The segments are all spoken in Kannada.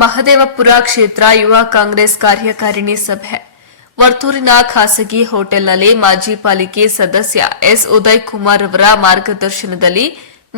ಮಹದೇವಪುರ ಕ್ಷೇತ್ರ ಯುವ ಕಾಂಗ್ರೆಸ್ ಕಾರ್ಯಕಾರಿಣಿ ಸಭೆ. ವರ್ತೂರಿನ ಖಾಸಗಿ ಹೋಟೆಲ್ನಲ್ಲಿ ಮಾಜಿ ಪಾಲಿಕೆ ಸದಸ್ಯ ಎಸ್. ಉದಯ್ ಕುಮಾರ್ ಅವರ ಮಾರ್ಗದರ್ಶನದಲ್ಲಿ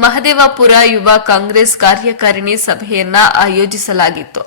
ಮಹದೇವಪುರ ಯುವ ಕಾಂಗ್ರೆಸ್ ಕಾರ್ಯಕಾರಿಣಿ ಸಭೆಯನ್ನ ಆಯೋಜಿಸಲಾಗಿತ್ತು.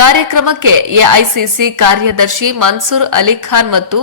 ಕಾರ್ಯಕ್ರಮಕ್ಕೆ ಎಐಸಿಸಿ ಕಾರ್ಯದರ್ಶಿ ಮನ್ಸೂರ್ ಅಲಿ ಖಾನ್ ಮತ್ತು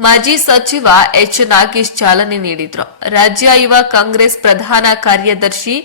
ಮಾಜಿ ಸಚಿವ ಎಚ್. ನಾಗೇಶ್ ಚಾಲನೆ ನೀಡಿದ್ರು. ರಾಜ್ಯ ಯುವ ಕಾಂಗ್ರೆಸ್ ಪ್ರಧಾನ ಕಾರ್ಯದರ್ಶಿ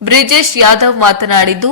ಬ್ರಿಜೇಶ್ ಯಾದವ್ ಮಾತನಾಡಿದ್ದು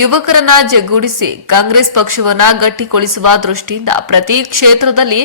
ಯುವಕರನ್ನ ಜಗ್ಗೂಡಿಸಿ ಕಾಂಗ್ರೆಸ್ ಪಕ್ಷವನ್ನ ಗಟ್ಟಿಗೊಳಿಸುವ ದೃಷ್ಟಿಯಿಂದ ಪ್ರತಿ ಕ್ಷೇತ್ರದಲ್ಲಿ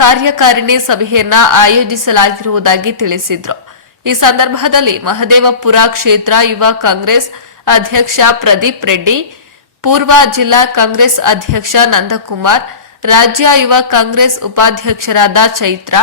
ಕಾರ್ಯಕಾರಿಣಿ ಸಭೆಯನ್ನ ಆಯೋಜಿಸಲಾಗಿರುವುದಾಗಿ ತಿಳಿಸಿದ್ರು. ಈ ಸಂದರ್ಭದಲ್ಲಿ ಮಹದೇವಪುರ ಕ್ಷೇತ್ರ ಯುವ ಕಾಂಗ್ರೆಸ್ ಅಧ್ಯಕ್ಷ ಪ್ರದೀಪ್ ರೆಡ್ಡಿ, ಪೂರ್ವ ಜಿಲ್ಲಾ ಕಾಂಗ್ರೆಸ್ ಅಧ್ಯಕ್ಷ ನಂದಕುಮಾರ್, ರಾಜ್ಯ ಯುವ ಕಾಂಗ್ರೆಸ್ ಉಪಾಧ್ಯಕ್ಷರಾದ ಚೈತ್ರ,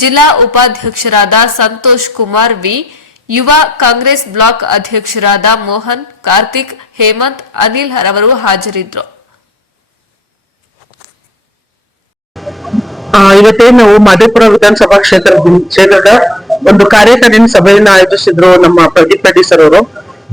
ಜಿಲ್ಲಾ ಉಪಾಧ್ಯಕ್ಷರಾದ ಸಂತೋಷ್ ಕುಮಾರ್ ವಿ ಯುವ ಕಾಂಗ್ರೆಸ್ ಬ್ಲಾಕ್ ಅಧ್ಯಕ್ಷರಾದ ಮೋಹನ್ ಕಾರ್ತಿಕ್ ಹೇಮಂತ್ ಅನಿಲ್ ಅವರು ಹಾಜರಿದ್ದರು ಆ, ಇವತ್ತೇನು ನಾವು ಮಾದೇಪುರ ವಿಧಾನಸಭಾ ಕ್ಷೇತ್ರ ಕ್ಷೇತ್ರದ ಒಂದು ಕಾರ್ಯಕಾರಿಣಿ ಸಭೆಯನ್ನ ಆಯೋಜಿಸಿದ್ರು ನಮ್ಮ ಪ್ರದೀಪ್ ರೆಡ್ಡಿ ಸರ್ ಅವರು.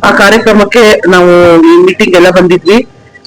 ಆ ಕಾರ್ಯಕ್ರಮಕ್ಕೆ ನಾವು ಈ ಮೀಟಿಂಗ್ ಎಲ್ಲ ಬಂದಿದ್ವಿ.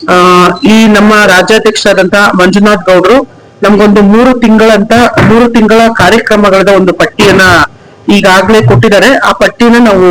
ಆ ಈ ನಮ್ಮ ರಾಜ್ಯಾಧ್ಯಕ್ಷರಾದಂತ ಮಂಜುನಾಥ್ ಗೌಡ್ರು ನಮ್ಗೊಂದು ಮೂರು ತಿಂಗಳಂತ ಮೂರು ತಿಂಗಳ ಕಾರ್ಯಕ್ರಮಗಳ ಒಂದು ಪಟ್ಟಿಯನ್ನ ಈಗಾಗ್ಲೇ ಕೊಟ್ಟಿದ್ದಾರೆ. ಆ ಪಟ್ಟಿನ ನಾವು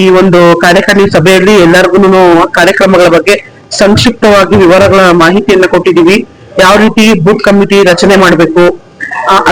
ಈ ಒಂದು ಕಾರ್ಯಕಾರಿಣಿ ಸಭೆಯಲ್ಲಿ ಎಲ್ಲರಿಗೂ ಕಾರ್ಯಕ್ರಮಗಳ ಬಗ್ಗೆ ಸಂಕ್ಷಿಪ್ತವಾಗಿ ವಿವರಗಳ ಮಾಹಿತಿಯನ್ನ ಕೊಟ್ಟಿದ್ದೀವಿ. ಯಾವ ರೀತಿ ಬೂತ್ ಕಮಿಟಿ ರಚನೆ ಮಾಡಬೇಕು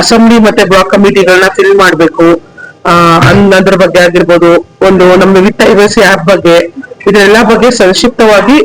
ಅಸೆಂಬ್ಲಿ ಮತ್ತೆ ಬ್ಲಾಕ್ ಕಮಿಟಿಗಳನ್ನ ಫಿಲ್ ಮಾಡಬೇಕು ಅನ್ನೋದ್ರ ಬಗ್ಗೆ ಆಗಿರ್ಬೋದು, ಒಂದು ನಮ್ಮ ವಿತ್ತ ಐವಸಿ ಆಪ್ ಬಗ್ಗೆ, ಇದೆಲ್ಲ ಬಗ್ಗೆ ಸಂಕ್ಷಿಪ್ತವಾಗಿ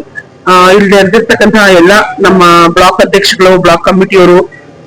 ಇಲ್ಲಿ ನಡೆದಿರ್ತಕ್ಕಂತಹ ಎಲ್ಲ ನಮ್ಮ ಬ್ಲಾಕ್ ಅಧ್ಯಕ್ಷಗಳು ಬ್ಲಾಕ್ ಕಮಿಟಿಯವರು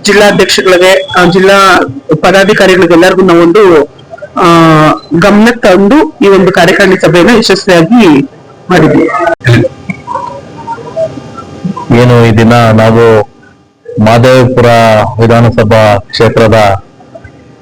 ಜಿಲ್ಲಾಧ್ಯಕ್ಷಗಳಿಗೆ ಜಿಲ್ಲಾ ಪದಾಧಿಕಾರಿಗಳಿಗೆ ಎಲ್ಲರಿಗೂ ನಾವೊಂದು ಗಮನಕ್ಕೆ ತಂದು ಈ ಒಂದು ಕಾರ್ಯಕಾರಿಣಿ ಸಭೆಯನ್ನ ಯಶಸ್ವಿಯಾಗಿ ಮಾಡಿದ್ವಿ. ಏನು ಈ ದಿನ ನಾವು ಮಾದೇವಪುರ ವಿಧಾನಸಭಾ ಕ್ಷೇತ್ರದ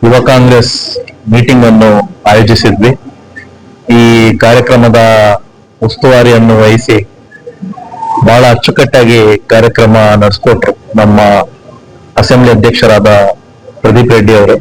ಯುವ ಕಾಂಗ್ರೆಸ್ ಮೀಟಿಂಗ್ ಅನ್ನು ಆಯೋಜಿಸಿದ್ವಿ. ಈ ಕಾರ್ಯಕ್ರಮದ ಉಸ್ತುವಾರಿಯನ್ನು ವಹಿಸಿ ಬಹಳ ಅಚ್ಚುಕಟ್ಟಾಗಿ ಕಾರ್ಯಕ್ರಮ ನಡೆಸ್ಕೊಟ್ರು ನಮ್ಮ ಅಸೆಂಬ್ಲಿ ಅಧ್ಯಕ್ಷರಾದ ಪ್ರದೀಪ್ ರೆಡ್ಡಿ ಅವರು.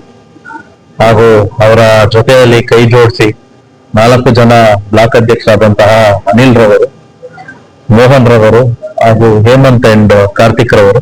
ಹಾಗೂ ಅವರ ಜೊತೆಯಲ್ಲಿ ಕೈ ಜೋಡಿಸಿ ನಾಲ್ಕು ಜನ ಬ್ಲಾಕ್ ಅಧ್ಯಕ್ಷರಾದಂತಹ ಅನಿಲ್ ರವರು, ಮೋಹನ್ ರವರು ಹಾಗೂ ಹೇಮಂತ್ ಅಂಡ್ ಕಾರ್ತಿಕ್ ರವರು.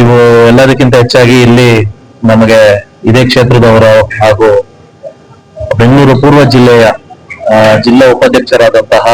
ಇವು ಎಲ್ಲದಕ್ಕಿಂತ ಹೆಚ್ಚಾಗಿ ಇಲ್ಲಿ ನಮಗೆ ಇದೇ ಕ್ಷೇತ್ರದವರು ಹಾಗೂ ಬೆಂಗಳೂರು ಪೂರ್ವ ಜಿಲ್ಲೆಯ ಜಿಲ್ಲಾ ಉಪಾಧ್ಯಕ್ಷರಾದಂತಹ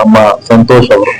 ನಮ್ಮ ಸಂತೋಷ್ ಅವರು.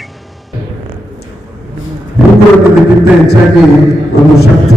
ಹೆಚ್ಚಾಗಿ ಒಂದು ಶಕ್ತಿ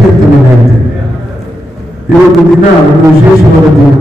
ಇವತ್ತು ದಿನ ಒಂದು ವಿಶೇಷವಾದ ದಿನ.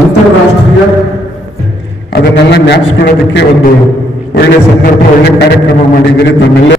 ಅಂತಾರಾಷ್ಟ್ರೀಯ, ಅದನ್ನೆಲ್ಲ ಜ್ಞಾಪಿಸ್ಕೊಳ್ಳೋದಕ್ಕೆ ಒಂದು ಒಳ್ಳೆ ಸಂದರ್ಭ, ಒಳ್ಳೆ ಕಾರ್ಯಕ್ರಮ ಮಾಡಿದ್ದೀರಿ ತಮ್ಮೆಲ್ಲ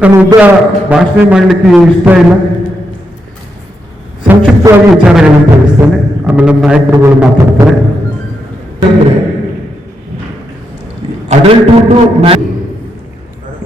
ನಾನು ಉದ್ದ ಭಾಷಣ ಮಾಡಲಿಕ್ಕೆ ಇಷ್ಟ ಇಲ್ಲ. ಸಂಕ್ಷಿಪ್ತವಾಗಿ ವಿಚಾರಗಳನ್ನು ತಿಳಿಸ್ತೇನೆ. ಆಮೇಲೆ ನಮ್ಮ ನಾಯಕರುಗಳು ಮಾತಾಡ್ತಾರೆ. Adulthood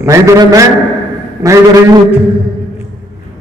neither man neither youth.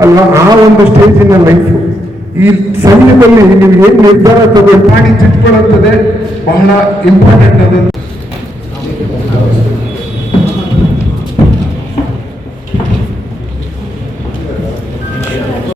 ಅಲ್ವಾ? ಆ ಒಂದು ಸ್ಟೇಜಿನ ಲೈಫ್ ಈ ಸಮಯದಲ್ಲಿ ನೀವು ಏನ್ ನಿರ್ಧಾರ ತಗೋ ಮಾಡಿ ಚಿಟ್ಕೊಳ್ಳುತ್ತದೆ ಬಹಳ ಇಂಪಾರ್ಟೆಂಟ್ ಅದನ್ನು